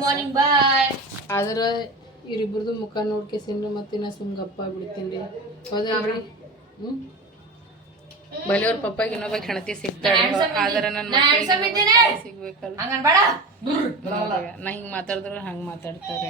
ಆದ್ರೆ ಇವರಿಬ್ರದ್ದು ಮುಖ ನೋಡ್ಕೇಸಿನ್ರಿ ಮತ್ತೆ ನಾ ಸುಮ್ಗಪ್ಪ ಬಿಡ್ತೀನಿ ರೀ ಹೌದಲ್ರಿ ಹ್ಞೂ ಬಲಿ ಅವ್ರ ಪಪ್ಪಾಗ ಇನ್ನೊಬ್ಬ ಹೆಣತಿ ಸಿಗ್ತಾಳೆ. ಆದ್ರೆ ನನ್ನ ಮಕ್ಳಿಗೆ ಸಿಗ್ಬೇಕಲ್ಲ ನಾ ಹಿಂಗೆ ಮಾತಾಡಿದ್ರು ಹಂಗ ಮಾತಾಡ್ತಾರೆ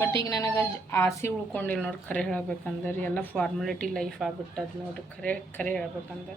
ಬಟ್ ಈಗ ನನಗೆ ಆಸೆ ಉಳ್ಕೊಂಡಿಲ್ಲ ನೋಡಿ ಖರೆ ಹೇಳ್ಬೇಕಂದ್ರೆ, ಎಲ್ಲ ಫಾರ್ಮಾಲಿಟಿ ಲೈಫ್ ಆಗ್ಬಿಟ್ಟದ ನೋಡ್ರಿ ಖರೆ ಖರೆ ಹೇಳ್ಬೇಕಂದ್ರೆ.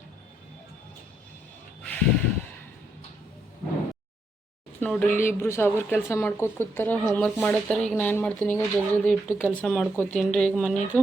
ನೋಡ್ರಿ ಇಲ್ಲಿ ಇಬ್ಬರು ಸಾಬ್ರು ಕೆಲಸ ಮಾಡ್ಕೋತ ಕೂತಾರ ಹೋಮ್ವರ್ಕ್ ಮಾಡತ್ತಾರ. ಈಗ ನಾನು ಏನು ಮಾಡ್ತೀನಿ, ಈಗ ಜಲ್ದಿ ಜಲ್ದಿ ಇಟ್ಟು ಕೆಲಸ ಮಾಡ್ಕೋತೀನಿ ರೀ ಈಗ ಮನೆದು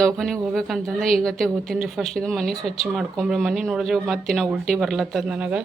ದವಾಖಾನಿಗೆ ಹೋಗ್ಬೇಕಂತಂದ್ರೆ ಈಗತ್ತೆ ಹೋಗ್ತೀನಿ ರೀ. ಫಸ್ಟ್ ಇದು ಮನೆ ಸ್ವಚ್ಛ ಮಾಡ್ಕೊಂಬ್ರಿ. ಮನೆ ನೋಡಿದ್ರೆ ಮತ್ತೆ ನಾ ಉಲ್ಟಿ ಬರ್ಲತ್ತದ ನನಗೆ.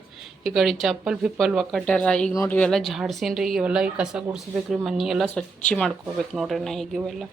ಈ ಕಡೆ ಚಪ್ಪಲ್, ಪಿಪ್ಪಲ್ ಒಕ್ಕಟ್ಯಾರ ಈಗ ನೋಡ್ರಿ ಇವೆಲ್ಲ ಜಾಡ್ಸೀನಿ ರೀ. ಇವೆಲ್ಲ ಈಗ ಕಸ ಗುಡಿಸ್ಬೇಕು ರೀ. ಮನೆ ಎಲ್ಲ ಸ್ವಚ್ಛ ಮಾಡ್ಕೋಬೇಕು ನೋಡ್ರಿ ನಾ ಈಗ ಇವೆಲ್ಲ.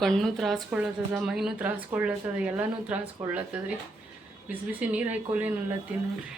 ಕಣ್ಣು ತ್ರಾಸ್ಕೊಳ್ಳತ್ತದ ಮೈನು ತ್ರಾಸ್ಕೊಳ್ಳತ್ತದ ಎಲ್ಲನೂ ತ್ರಾಸ್ಕೊಳ್ಳತ್ತದ ರೀ. ಬಿಸಿ ಬಿಸಿ ನೀರು ಹಾಕೊಳ್ಳೇನಲ್ಲತ್ತೀನಿ ನೋಡ್ರಿ.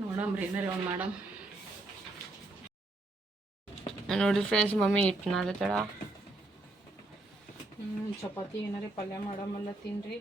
ನೋಡಮ್ರಿ ಏನಾರ ಮಾಡಮ್. ನೋಡಿ ಫ್ರೆಂಡ್ಸ್ ಮಮ್ಮಿ ಹಿಟ್ಟು ನಾದತಳ ಚಪಾತಿ ಏನಾರೇ ಪಲ್ಯ ಮಾಡಮಲ್ಲ ತಿನ್ರಿ.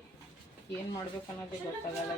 ಏನು ಮಾಡ್ಬೇಕು ಅನ್ನೋದೇ ಗೊತ್ತಾಗಲ್ಲ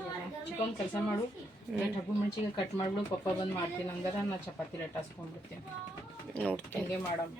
ಚಿಕನ್ ಕೆಲಸ ಮಾಡು. ಹಬ್ಬ ಮೆಣಸಿಗೆ ಕಟ್ ಮಾಡಿಬಿಡು ಪಪ್ಪ ಬಂದು ಮಾಡ್ತೀನಿ ಅಂದ್ರೆ ನಾ ಚಪಾತಿ ರೇಟ್ ಹಾಸ್ಕೊಂಡ್ಬಿಡ್ತೀನಿ ನೋಡ್ತೀನಿ. ಹಿಂಗೆ ಮಾಡಮ್.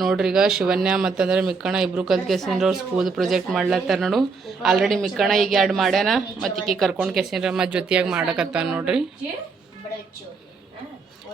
ನೋಡ್ರಿ ಈಗ ಶಿವನ್ಯ ಮತ್ತಂದ್ರೆ ಮಿಕ್ಕಣ ಇಬ್ರು ಕಲ್ತ್ ಕೆಸಿನ್ರ ಅವ್ರು ಸ್ಕೂಲ್ ಪ್ರೊಜೆಕ್ಟ್ ಮಾಡ್ಲತ್ತಾರ ನೋಡು. ಆಲ್ರೆಡಿ ಮಿಕ್ಕಣ ಈಗ ಎರಡು ಮಾಡ್ಯಾನ ಮತ್ತೆ ಈಕಿ ಕರ್ಕೊಂಡು ಕೆಸಿನ್ರ ಮತ್ತೆ ಜೊತೆಯಾಗಿ ಮಾಡಕತ್ತಾನ ನೋಡ್ರಿ.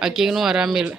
बड़े अच्छे होते हैं आकेगनू आराम मिल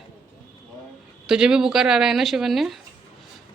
तुझे भी बुखार आ रहा है ना शिवन्य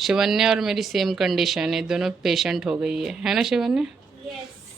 शिवन्य और मेरी सेम कंडीशन है दोनों पेशेंट हो गई है है ना शिवन्य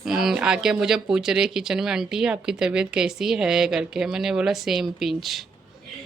हम्म, आके मुझे पूछ रहे किचन में आंटी आपकी तबीयत कैसी है करके मैंने बोला सेम पिंच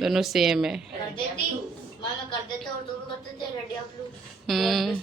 दोनों सेम है कर देती मैं मैं कर देता और तुम भी करते थे रेडी आप लोग हम्म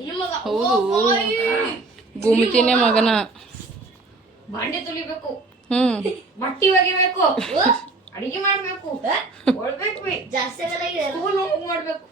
ये मगा ಹೌದು ಗುಮ್ತಿನೇ ಮಗನ ಬಾಂಡೆ ತುಳಿಬೇಕು ಹ್ಮ್ ಬಟ್ಟಿ ಒಗಿಬೇಕು ಅಡಿಗೆ ಮಾಡ್ಬೇಕು ಓಡ್ಬೇಕು ಜಾಸ್ತಿ ಆಗಲ್ಲ ಸ್ಕೂಲ್ ಹೋಗಿ ಮಾಡ್ಬೇಕು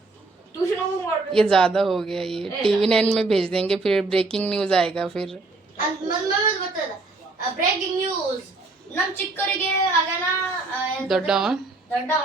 ಟ್ಯೂಷನ್ ಹೋಗಿ ಮಾಡ್ಬೇಕು ये ज़्यादा हो गया ये टीवी नाइन में भेज देंगे फिर ब्रेकिंग न्यूज़ आएगा फिर ಮನ್ ಮಮ್ಮದ್ ಬರ್ತದ ಬ್ರೇಕಿಂಗ್ ನ್ಯೂಸ್ ನಮ್ ಚಿಕ್ಕವರಿಗೆ ಆಗನ ದೊಡ್ಡವ ದೊಡ್ಡವ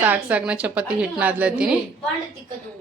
ಸಾಕ್ ಸಾಕ್ ನಾ ಚಪಾತಿ ಹಿಟ್ಟು ನಾದ್ಲತ್ತೀನಿ ಬಾಂಡೆ ತಿಕ್ಕದು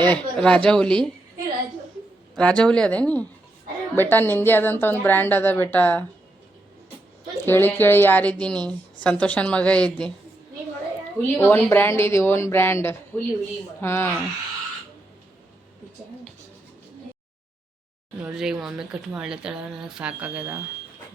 ಏ ರಾಜಾ ಹುಲಿ ರಾಜಾ ಹುಲಿ ಅದೇನಿ ಬೆಟ್ಟ ನಿಂದೆ ಆದಂತ ಒಂದು ಬ್ರ್ಯಾಂಡ್ ಅದ ಬೆಟ್ಟ ಕೇಳಿ ಕೇಳಿ ಯಾರಿದ್ದೀನಿ? ಸಂತೋಷನ್ ಮಗ ಇದ್ದಿ. ಓನ್ ಬ್ರ್ಯಾಂಡ್ ಇದೆ ಓನ್ ಬ್ರ್ಯಾಂಡ್ ಹಾಂ. ಹುಲಿ ಹಾ ನೋಡ್ರಿ ಈಗ ಮಮ್ಮಿ ಕಟ್ ಮಾಡ್ಲತ್ತಾಳ ನನಗೆ ಸಾಕಾಗ್ಯದ.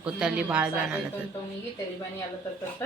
ಗೊತ್ತಲ್ಲಿ ಭಾಳ ಬ್ಯಾನ್ ಅಲ್ಲತ್ತದ ಅವನಿಗೆ ತಲಿಬಾನಿ ಆಲತ್ತತ್ತ.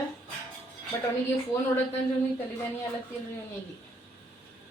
ಬಟ್ ಅವನಿಗೆ ಫೋನ್ ನೋಡತ್ತಂದ್ರೆ ಅವನಿಗೆ ತಲಿಬಾನಿ ಆಲತ್ತಿಲ್ರಿ ಅವನಿಗೆ.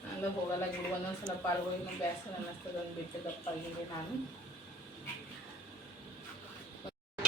ಹಂಗೆ ಹೋಗಲ್ಲ ಬಿಡು ಒಂದೊಂದ್ಸಲ ಪಾಲ್ಗಳಿಗೆ ಬೇಸರ ಅನ್ನಿಸ್ತದ ಒಂದು ಬಿಟ್ಟು ತಪ್ಪಾಗಿ ನಾನು.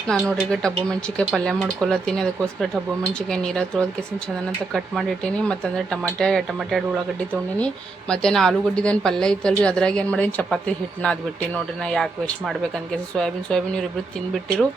ನಾನು ನೋಡ್ರಿ, ಈಗ ಟಬ್ಬು ಮೆಣ್ಸಿಕಾಯಿ ಪಲ್ಯ ಮಾಡ್ಕೊಳತ್ತೀನಿ. ಅದಕ್ಕೋಸ್ಕರ ಟಬ್ಬು ಮೆಣ್ಸಿಕಾಯಿ ನೀರ ತೊಳೆದ್ಕೆಸಿನ ಚಂದನಂತ ಕಟ್ ಮಾಡಿಟ್ಟೀನಿ. ಮತ್ತಂದ್ರೆ ಟಮಾಟೆ ಟಮಾಟೆ ಎರಡು ಉಳ್ಳಾಗಡ್ಡಿ ತೊಗೊಂಡಿನಿ. ಮತ್ತು ನಾ ಆಲೂಗಡ್ಡಿದೇನು ಪಲ್ಯ ಇತ್ತಲ್ರಿ ಅದ್ರಾಗ ಏನು ಮಾಡೀನಿ, ಚಪಾತಿ ಹಿಟ್ಟು ನಾದ್ಬಿಟ್ಟು ನೋಡ್ರಿ, ನಾ ಯಾಕೆ ವೇಸ್ಟ್ ಮಾಡ್ಬೇಕಂತ ಸೋಯಾಬೀನ್ ಸೋಯಾಬೀನ್ ಇವರಿಬ್ರು ತಿನ್ಬಿಟ್ಟಿರು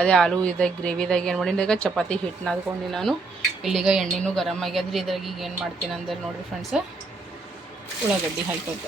ಅದೇ ಆಲೂ ಇದಾಗ ಗ್ರೇವಿದಾಗ ಏನು ಮಾಡೀನಿ, ಈಗ ಚಪಾತಿ ಹಿಟ್ಟು ನಾದ್ಕೊಂಡು ನಾನು. ಇಲ್ಲಿಗ ಎಣ್ಣೆನೂ ಗರಮ್ ಆಗ್ಯದ್ರಿ, ಇದ್ರಾಗ ಈಗ ಏನು ಮಾಡ್ತೀನಿ ಅಂದ್ರೆ ನೋಡ್ರಿ ಫ್ರೆಂಡ್ಸ್ ಉಳ್ಳಾಗಡ್ಡಿ ಹಾಕೋತ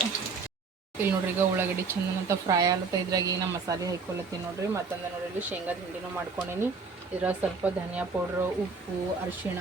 ಇಲ್ಲಿ ನೋಡ್ರಿ, ಈಗ ಉಳ್ಳಾಗಡ್ಡಿ ಚಂದನಂತ ಫ್ರೈ ಆಲತ್ತ ಇದ್ರಾಗ ನಮ್ಮ ಮಸಾಲೆ ಹಾಕೊಳತ್ತೀನಿ ನೋಡ್ರಿ. ಮತ್ತೊಂದು ನೋಡ್ರಿ, ಇಲ್ಲಿ ಶೇಂಗಾದ ಹಿಂಡಿನೂ ಮಾಡ್ಕೊಂಡೀನಿ. ಇದ್ರಾಗ ಸ್ವಲ್ಪ ಧನಿಯಾ ಪೌಡ್ರು, ಉಪ್ಪು, ಅರಿಶಿಣ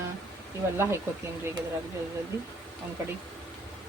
ಇವೆಲ್ಲ ಹಾಕೋತೀನಿ ರೀ ಈಗ ಇದ್ರಾಗ ಜಲ್ದಲ್ಲಿ ಒಂದು ಕಡೆ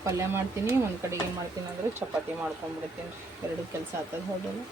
ಪಲ್ಯ ಮಾಡ್ತೀನಿ, ಒಂದು ಕಡೆಗೆ ಏನು ಮಾಡ್ತೀನಿ ಅಂದರೆ ಚಪಾತಿ ಮಾಡ್ಕೊಂಡ್ಬಿಡ್ತೀನಿ ರೀ. ಎರಡು ಕೆಲಸ ಆಗ್ತದೆ ಹೌದಲ್ಲ.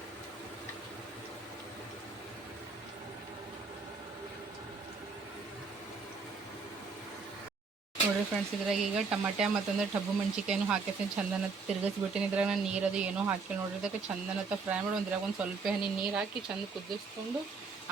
ನೋಡ್ರಿ ಫ್ರೆಂಡ್ಸ್ ಇದ್ರಾಗ ಈಗ ಟಮಾಟೆ ಮತ್ತಂದ್ರೆ ಟಬ್ಬು ಮೆಣಸಿಕಾಯಿನೂ ಹಾಕಿರ್ತೀನಿ. ಚಂದನ ತಿರ್ಗಿಸ್ಬಿಟ್ಟಿನಿ. ಇದ್ರಾಗ ನಾನು ನೀರದು ಏನೋ ಹಾಕಿ ನೋಡ್ರಿ. ಇದಕ್ಕೆ ಚಂದನತ್ತ ಫ್ರೈ ಮಾಡಿ. ಒಂದ್ರಾಗ ಒಂದು ಸ್ವಲ್ಪ ಹನಿ ನೀರು ಹಾಕಿ ಚಂದ ಕುದಿಸ್ಕೊಂಡು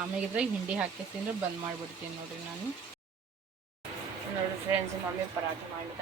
ಆಮೇಲೆ ಇದ್ರಾಗ ಹಿಂಡಿ ಹಾಕಿಸ್ತೀನಿ ಬಂದ್ ಮಾಡಿಬಿಡ್ತೀನಿ ನೋಡ್ರಿ ನಾನು. ನೋಡ್ರಿ ಫ್ರೆಂಡ್ಸ್ ಮಮ್ಮಿ ಪರಾಠ ಮಾಡಿದ.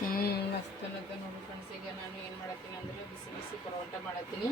ಹ್ಞೂ ಮಸ್ತ್ ನೋಡಿ ನೋಡ್ರಿ ಫ್ರೆಂಡ್ಸ್ ಈಗ ನಾನು ಏನು ಮಾಡತ್ತೀನಿ ಅಂದ್ರೆ ಬಿಸಿ ಬಿಸಿ ಪರೋಟ ಮಾಡತ್ತೀನಿ.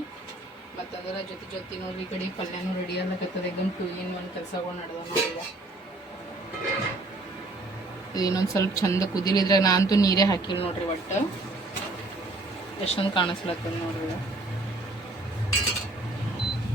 ಮತ್ತು ಅದರ ಜೊತೆ ಜೊತೆ ನೋಡ್ರಿ ಈ ಕಡೆ ಪಲ್ಯನೂ ರೆಡಿ ಆಗ್ಲಕತ್ತದ. ಟೂ ಇನ್ ಒನ್ ಕೆಲಸಗಳು ನಡೆದ ನೋಡಿಲ್ಲ ಇದು ಇನ್ನೊಂದು ಸ್ವಲ್ಪ ಚಂದ ಕುದಿಲಿದ್ರಾಗ ನಾನಂತೂ ನೀರೇ ಹಾಕಿಲ್ಲ ನೋಡ್ರಿ ಒಟ್ಟು. ಎಷ್ಟೊಂದು ಕಾಣಿಸ್ಲತ್ತದ ನೋಡ್ರಿ. ಇದು.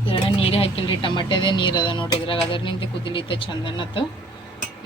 ಇದ್ರಾಗ ನೀರೇ ಹಾಕಿಲ್ರಿ. ಟಮಾಟೆದೇ ನೀರು ಅದ ನೋಡ್ರಿ. ಇದ್ರಾಗ ಅದ್ರ ನಿಂತ ಕುದಿಲಿತ್ತ ಅನ್ನತ್ತು.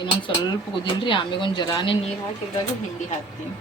ಇನ್ನೊಂದು ಸ್ವಲ್ಪ ಕುದಿಲ್ರಿ. ಆಮೇಲೆ ಒಂದು ಜರಾನೇ ನೀರು ಹಾಕಿದ್ರಾಗ ಹಿಂಡಿ ಹಾಕ್ತೀನಿ.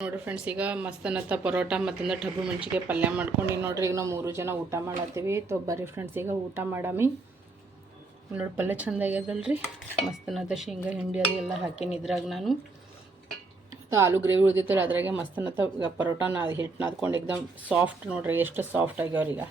ನೋಡ್ರಿ ಫ್ರೆಂಡ್ಸ್ ಈಗ ಮಸ್ತ್ ಅನ್ನತ್ತ ಪರೋಟ ಮತ್ತಿಂದ ಡಬ್ಬು ಮೆಣಸಿಗೆ ಪಲ್ಯ ಮಾಡ್ಕೊಂಡು ನೋಡ್ರಿ. ಈಗ ನಾವು ಮೂರು ಜನ ಊಟ ಮಾಡತ್ತೀವಿ. ತೊ ಬರ್ರಿ ಫ್ರೆಂಡ್ಸ್ ಈಗ ಊಟ ಮಾಡಾಮಿ. ನೋಡಿ, ಪಲ್ಯ ಚಂದ ಆಗ್ಯದಲ್ರಿ. ಮಸ್ತ್ ಅನ್ನತ್ತ ಶೇಂಗಾ, ಹಿಂಡಿ ಅದು ಎಲ್ಲ ಹಾಕೀನಿ ಇದ್ರಾಗ ನಾನು. ಮತ್ತು ಆಲೂ ಗ್ರೇವಿ ಉಳಿದಿತ್ತು ಅದ್ರಾಗೆ ಮಸ್ತ್ ಅನ್ನತ್ತ ಪರೋಟ ನಾ ಹಿಟ್ಟು ನಾದ್ಕೊಂಡು ಎಕ್ದಮ್ ಸಾಫ್ಟ್ ನೋಡ್ರಿ, ಎಷ್ಟು ಸಾಫ್ಟ್ ಆಗ್ಯಾವ್ರಿ ಈಗ.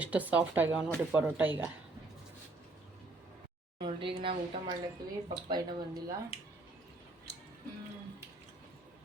ಎಷ್ಟು ಸಾಫ್ಟ್ ಆಗ್ಯಾವ ನೋಡ್ರಿ ಪರೋಟ ಈಗ. ನೋಡ್ರಿ, ಈಗ ನಾವು ಊಟ ಮಾಡ್ಲತ್ತೀವಿ, ಪಪ್ಪ ಇನ್ನೂ ಬಂದಿಲ್ಲ.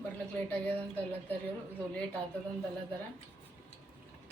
ಬರ್ಲಿಕ್ಕೆ ಲೇಟ್ ಆಗ್ಯದ ಅಂತ ಅಲ್ಲತ್ತಾರ ಇವರು. ಇದು ಲೇಟ್ ಆಗ್ತದ ಅಂತ ಅಲ್ಲತ್ತಾರ.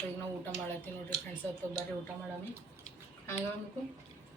ಈಗ ನಾವು ಊಟ ಮಾಡತ್ತೀವಿ ನೋಡ್ರಿ ಫ್ರೆಂಡ್ಸ್ ಹತ್ತು ಬರ್ರಿ ಊಟ ಮಾಡಾಮಿ. ಹಂಗ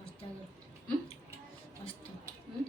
ಬೇಕು ಮಸ್ತ್ ಹ್ಞೂ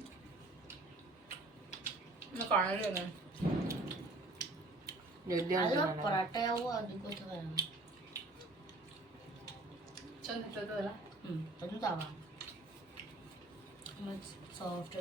ಮಸ್ತ್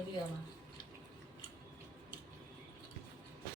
ಹ್ಞೂ